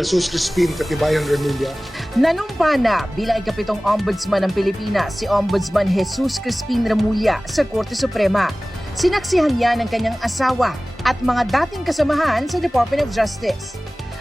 Jesus Crispin Katibayan Remulla. Nanumpa na bilang ikapitong ombudsman ng Pilipinas si Ombudsman Jesus Crispin Remulla sa Korte Suprema. Sinaksihan niya ng kanyang asawa at mga dating kasamahan sa Department of Justice.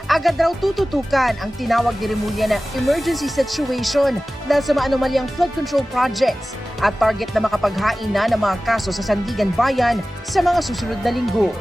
Agad raw tututukan ang tinawag ni Remulla na emergency situation dahil sa maanomalyang flood control projects at target na makapaghain na ng mga kaso sa Sandigan Bayan sa mga susunod na linggo.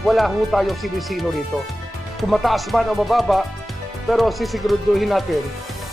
Wala ho tayong sinisino rito. Kung mataas man o mababa, pero sisiguraduhin natin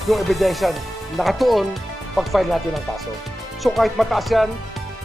yung ebidensya nakatuon pag-file natin ng kaso. So kahit mataas yan,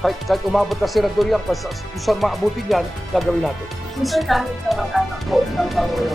kahit, kahit umabot na senador yan, kung sa- kung saan maabutin yan, gagawin natin. Sir, kahit na mag-atakbo ng Pangulo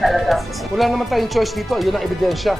talaga po Wala naman tayong choice dito, yun ang ebidensya.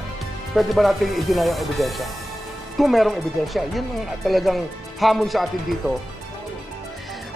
Pwede ba natin i-deny ang ebidensya? Kung merong ebidensya, yun ang talagang hamon sa atin dito.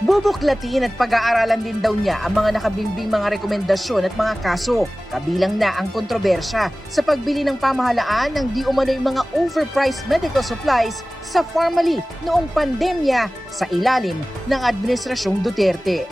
Bubuklatin at pag-aaralan din daw niya ang mga nakabimbing mga rekomendasyon at mga kaso. Kabilang na ang kontrobersya sa pagbili ng pamahalaan ng di umano'y mga overpriced medical supplies sa Pharmaly noong pandemya sa ilalim ng Administrasyong Duterte.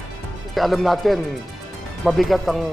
Alam natin, mabigat ang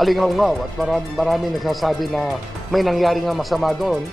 alingaw at marami, marami nagsasabi na may nangyari nga masama doon.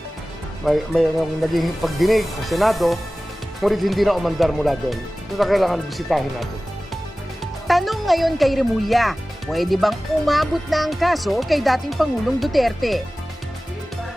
May, may naging pagdinig sa Senado, ngunit hindi na umandar mula doon. Ito na kailangan bisitahin natin. Tanong ngayon kay Remulla, pwede bang umabot na ang kaso kay dating Pangulong Duterte?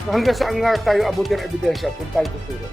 Hanggang saan nga tayo abutin ang ebidensya kung tayo tuturo?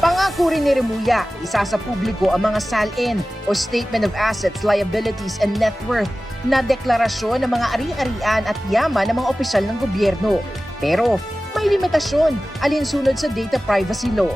Pangako rin ni Remulla, isa sa publiko ang mga SALN o Statement of Assets, Liabilities and Net Worth na deklarasyon ng mga ari-arian at yaman ng mga opisyal ng gobyerno. Pero may limitasyon alinsunod sa data privacy law.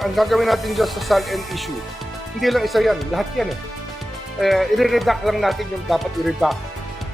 Ang gagawin natin dyan sa SALN issue, hindi lang isa yan, lahat yan eh. eh i-redact lang natin yung dapat i-redact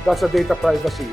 dahil sa data privacy.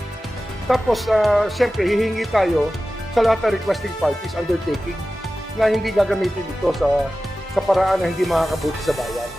Tapos, uh, siyempre, hihingi tayo sa lahat ng requesting parties undertaking na hindi gagamitin ito sa sa paraan na hindi makakabuti sa bayan.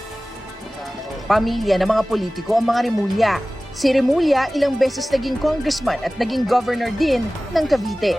Pamilya ng mga politiko ang mga Remulla. Si Remulla ilang beses naging congressman at naging governor din ng Cavite.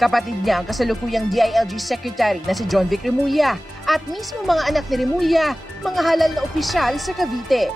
Kapatid niya ang kasalukuyang DILG secretary na si John Vic Remulla at mismo mga anak ni Remulla, mga halal na opisyal sa Cavite.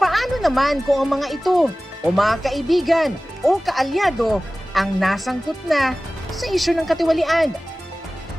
Paano naman kung ang mga ito o mga kaibigan o kaalyado ang nasangkot na sa isyu ng katiwalian?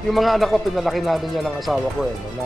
Yung mga anak ko, pinalaki namin yan ng asawa ko eh, no, na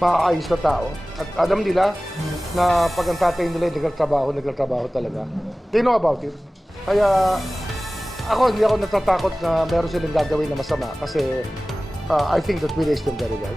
maayos na tao. At alam nila na pag ang tatay nila ay nagkatrabaho, nagkatrabaho talaga. They know about it. Kaya ako, hindi ako natatakot na meron silang gagawin na masama kasi uh, I think that we raised them very well.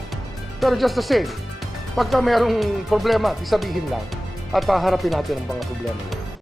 Pero just the same, pagka merong problema, isabihin lang at haharapin natin ang mga problema nila.